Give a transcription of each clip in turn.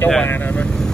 Cuban.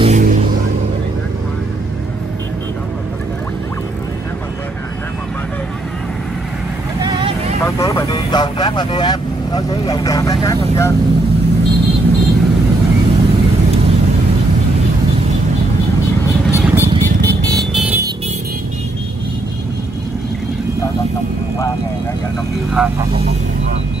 Tập đồng điều qua ngày đã dẫn đồng điều hai không một một điều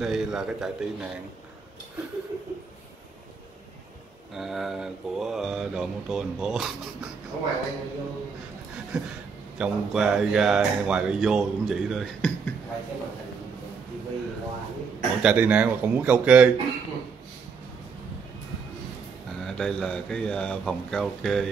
đây là cái trại tị nạn à, của ờ, đội mô tô thành phố. Trong qua ra ngoài cái vô cũng vậy thôi. Một trại tị nạn mà còn muốn karaoke. À, đây là cái ờ, phòng karaoke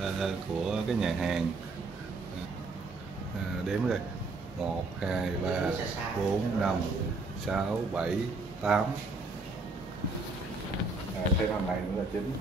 ờ, của cái nhà hàng. À, đếm đây một hai ba bốn năm sáu bảy tám. À, thêm thằng này nữa là chín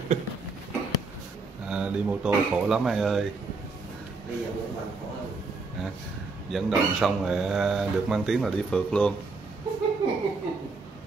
à, đi mô tô khổ lắm ai ơi. À, dẫn đoàn xong rồi à, được mang tiếng là đi phượt luôn.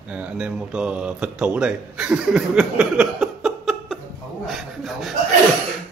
À, anh em mô tô phịch thủ đây.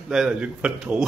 Đây là những phịch thủ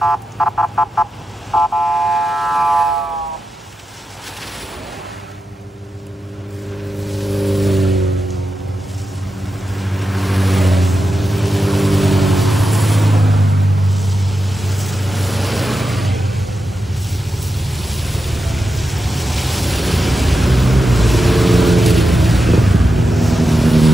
Thank you.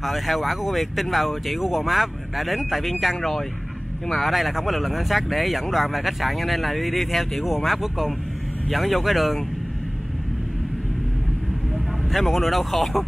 Hồi hiệu quả của việc tin vào chị Google Maps đã đến tại Viên Chăn rồi. Nhưng mà ở đây là không có lực lượng cảnh sát để dẫn đoàn về khách sạn cho nên là đi, đi theo chị Google Maps cuối cùng Dẫn vô cái đường. Thêm một con đường đau khổ.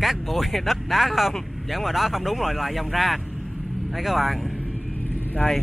Cát bụi, đất đá không? Dẫn vào đó không đúng rồi lại vòng ra. Đây các bạn. Đây.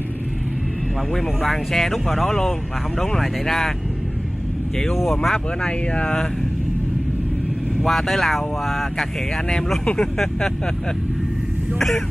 Và nguyên một đoàn xe đúc vào đó luôn Và không đúng là chạy ra. Chị Google Maps bữa nay uh, qua tới Lào à, cà khịa anh em luôn.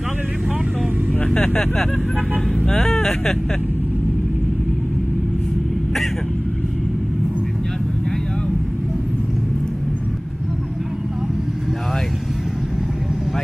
Có cái clip hot luôn.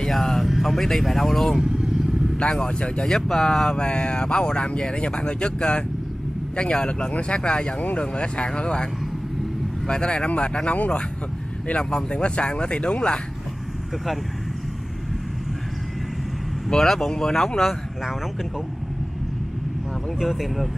Giờ không biết đi về đâu luôn. Đang gọi sự trợ giúp ờ, về báo bộ đàm về để nhờ ban tổ chức ờ, chắc nhờ lực lượng cảnh sát ra dẫn đường về khách sạn thôi các bạn. Về tới đây đã mệt đã nóng rồi đi làm vòng tiền khách sạn nữa thì đúng là cực hình. Vừa đói bụng vừa nóng nữa lào nóng kinh khủng. Mà vẫn chưa tìm được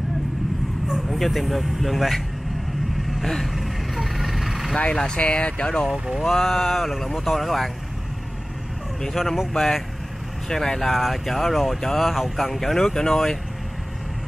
vẫn chưa tìm được đường về. Đây là xe chở đồ của lực lượng mô tô đó các bạn. Biển số 51B xe này là chở đồ chở hậu cần chở nước chở nôi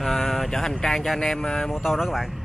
à, chở hành trang cho anh em à, mô tô đó các bạn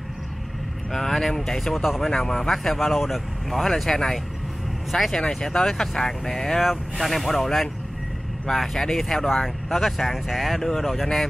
à, anh em chạy xe mô tô không thể nào mà vác theo ba lô được bỏ hết lên xe này. Sáng xe này sẽ tới khách sạn để cho anh em bỏ đồ lên và sẽ đi theo đoàn tới khách sạn sẽ đưa đồ cho anh em.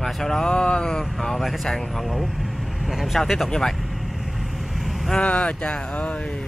Và sau đó ờ, họ về khách sạn họ ngủ. Ngày hôm sau tiếp tục như vậy. À, trời ơi.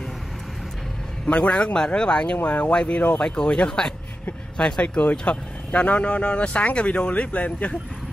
Mình cũng đang rất mệt đó các bạn nhưng mà quay video phải cười chứ các bạn. Phải phải cười cho cho nó nó nó, nó sáng cái video clip lên chứ.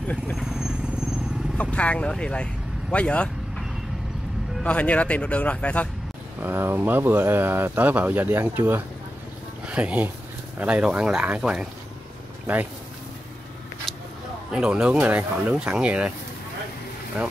Khóc than nữa thì lại quá dở. Rồi hình như đã tìm được đường rồi vậy thôi. À, mới vừa ờ, tới vào giờ đi ăn trưa. Ở đây đồ ăn lạ các bạn. Đây. Những đồ nướng này đây họ nướng sẵn vậy đây. Đó.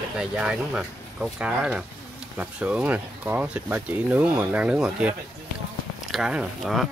Thịt này dai lắm mà. Có cá nè lạp xưởng nè có thịt ba chỉ nướng mà đang nướng ngoài kia. Cá nè đó.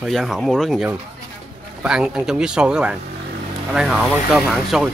Thời gian họ mua rất nhiều. Phải ăn ăn trong với xôi các bạn. Ở đây họ ăn cơm họ ăn xôi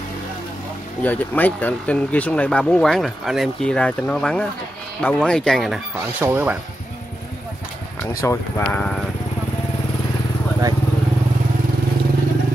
giờ mấy trên kia xuống đây ba bốn quán rồi. Anh em chia ra cho nó vắng á. Ba quán y chang này nè. Họ ăn xôi các bạn. Ăn xôi và đây.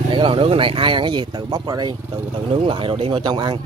Đây, cái lò nướng cái này, ai ăn cái gì tự bóc ra đi, tự tự nướng lại rồi đem vào trong ăn.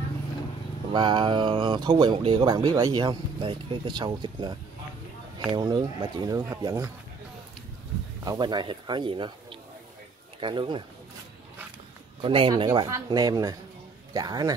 Và thú vị một điều các bạn biết là gì không? Đây, cái cái sâu thịt nè. Heo nướng, bà chị nướng hấp dẫn không ở bên này thì có gì nữa? Cá nướng nè. Có nem nè các bạn. Nem nè chả nè.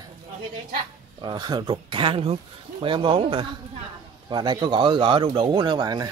À, ruột cá nướng mấy cái món nè. Và đây có gỏi gỏi đu đủ nữa các bạn nè.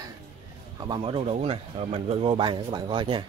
Họ bầm ở đu đủ nè. Rồi mình vô, bàn để các bạn coi nha.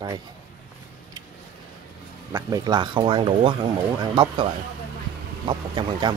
Đây. Đặc biệt là không ăn đũa ăn muỗng ăn bóc các bạn. Bóc 100 phần trăm.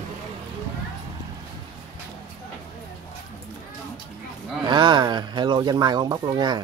À hello danh mai con bóc luôn nha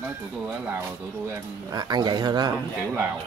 nói tụi tôi ở Lào tụi tôi ăn à, ăn vậy thôi đó. đúng kiểu Lào.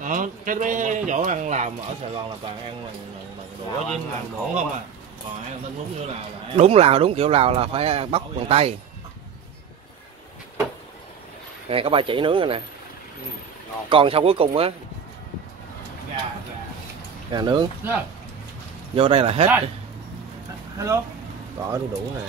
Đó cái mấy chỗ ăn làm ở Sài Gòn là toàn ăn bằng, bằng, bằng đũa với làm muỗng không à? Còn ăn tên đúng như nào là đúng lào đúng kiểu lào là phải bóc bằng tay. nè có ba chỉ nướng rồi nè. Còn sau cuối cùng á? Gà nướng. Đó. vô đây là hết. Đây. hello. Đu đủ nè.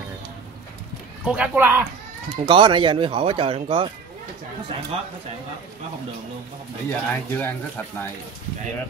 Coca Cola không có nãy giờ anh mới hỏi quá trời không có. Khách sạn có khách sạn có. Có không đường luôn có không đường. Bây giờ ai chưa ăn cái thịt này? Đó.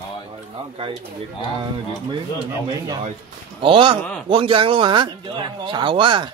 rồi. Rồi, nó ăn cây việc Đó. uh, việc miếng. Rồi, ngon miếng rồi. Ủa quân chưa ăn luôn hả? Em chưa ăn luôn. Sợ quá.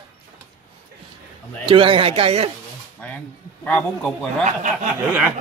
Chưa ăn hai cây á. Mày ăn ba bốn cục rồi đó. Dữ hả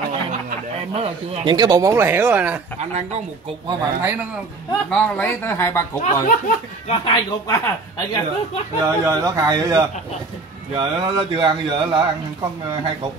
em mới là chưa ăn. Những cái bộ móng là hiểu rồi nè anh ăn có một cục thôi mà anh thấy nó nó lấy tới hai ba cục rồi. Có hai cục à. Giờ giờ nó khai nữa giờ giờ nó, nó chưa ăn giờ là ăn con hai cục.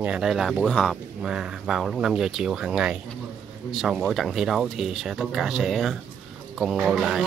Nhà đây là buổi họp mà vào lúc 5 giờ chiều hàng ngày. Sau mỗi trận thi đấu thì sẽ tất cả sẽ cùng ngồi lại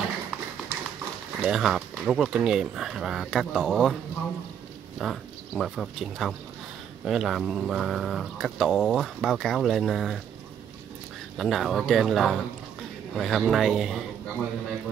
để họp rút rút kinh nghiệm và các tổ. Đó mời phối hợp truyền thông. Nghĩa là các tổ báo cáo lên à, lãnh đạo ở trên là ngày hôm nay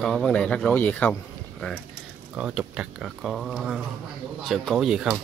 có vấn đề rắc rối gì không? À, có trục trặc ờ, có sự cố gì không?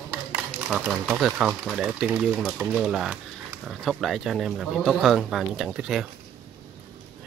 Hoặc làm tốt hay không? Và để tuyên dương và cũng như là ờ, thúc đẩy cho anh em làm việc tốt hơn vào những trận tiếp theo.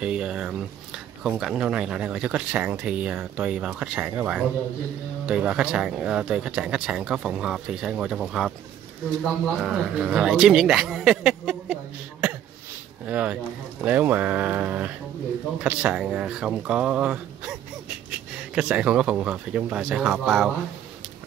Thì ờ, khung cảnh chỗ này là đang ở trước khách sạn thì tùy vào khách sạn các bạn. Tùy vào khách sạn tùy khách sạn khách sạn có phòng họp thì sẽ ngồi trong phòng họp. À, lại chiếm diễn đàn. Rồi nếu mà khách sạn không có khách sạn không có phòng họp thì chúng ta sẽ họp vào.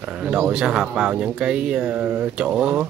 À, đội sẽ họp vào những cái ờ, chỗ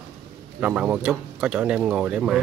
rộng rộng một chút có chỗ anh em ngồi để mà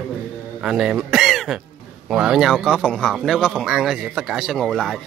anh em ngồi với nhau có phòng họp. Nếu có phòng ăn thì tất cả sẽ ngồi lại.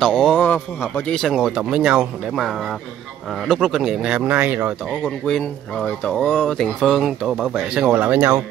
Tổ phối hợp báo chí sẽ ngồi tụm với nhau để mà à, đúc rút kinh nghiệm ngày hôm nay rồi tổ quân quyên rồi tổ tiền phương tổ bảo vệ sẽ ngồi lại với nhau.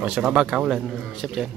Rồi sau đó báo cáo lên ờ, sếp trên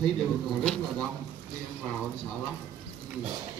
thấy đường còn rất là đông. Đi ăn vào anh sợ lắm.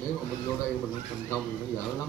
Nếu mà mình vô đây mình không thành công thì nó dở lắm.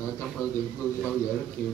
À, cảm ơn địa phương bao giờ rất nhiều.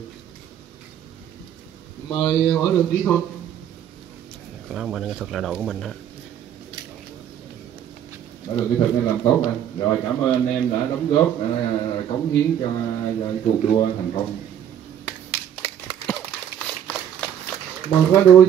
Mời hỏi đường kỹ thuật đó mình nghệ thuật là đội của mình đó. Đã được kỹ thuật nên làm tốt anh. Rồi cảm ơn anh em đã đóng góp đã cống hiến cho, cho cuộc đua thành công. Mời khóa đuôi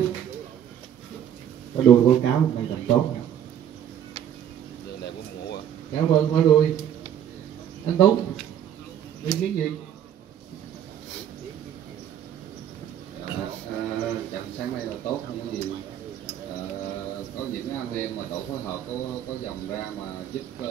có đuôi báo cáo hôm nay làm tốt. Cảm ơn có đuôi. Anh tú ý kiến gì? À, chậm sáng nay là tốt không? Có gì à, có những anh em mà tổ phối hợp có có dòng ra mà giúp uh,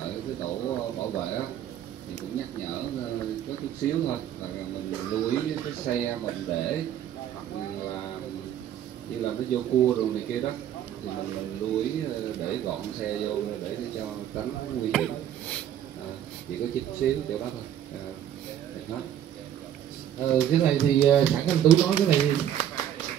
ở cái tổ bảo vệ á, thì cũng nhắc nhở uh, có chút xíu thôi. Là mình lưu ý cái xe mình để là như là nó vô cua rồi này kia đó. Thì mình, mình lưu ý để gọn xe vô để cho tránh nguy hiểm. À, chỉ có chút xíu chỗ đó thôi. À, hết ờ, cái này thì ờ, sẵn anh tú nói cái này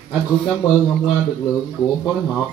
anh cũng cảm ơn hôm qua lực lượng của phối hợp.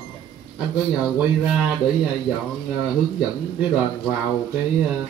Anh có nhờ quay ra để ờ, dọn ờ, hướng dẫn cái đoàn vào cái uh,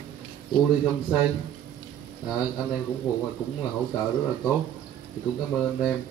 u ly xây à, anh em cũng phụ cũng là hỗ trợ rất là tốt. Thì cũng cảm ơn anh em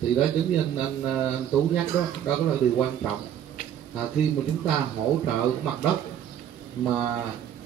thì đó giống như anh anh, à, anh tú nhắc đó đó là điều quan trọng. À, khi mà chúng ta hỗ trợ mặt đất mà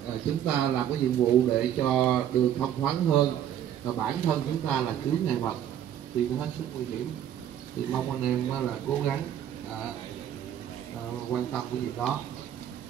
à, chúng ta làm cái nhiệm vụ để cho đường thông thoáng hơn và bản thân chúng ta là cứu ngài vật thì nó hết sức nguy hiểm. Thì mong anh em là cố gắng à, à, quan tâm cái việc đó.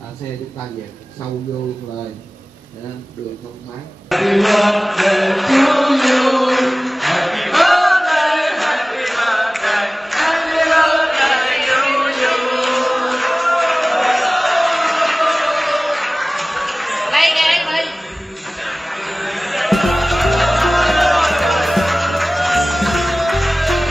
À, xe chúng ta dẹp sâu vô lời để đường thông thoáng.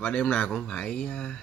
Và đêm nào cũng phải à,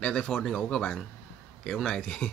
đeo tay phone đi ngủ các bạn. Kiểu này thì,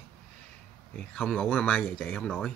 thì không ngủ ngày mai dậy chạy không nổi.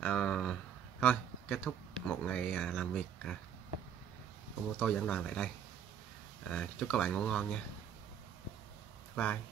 À, thôi kết thúc một ngày à, làm việc à, của tôi dẫn đoàn lại đây. À, chúc các bạn ngủ ngon nha. Bye.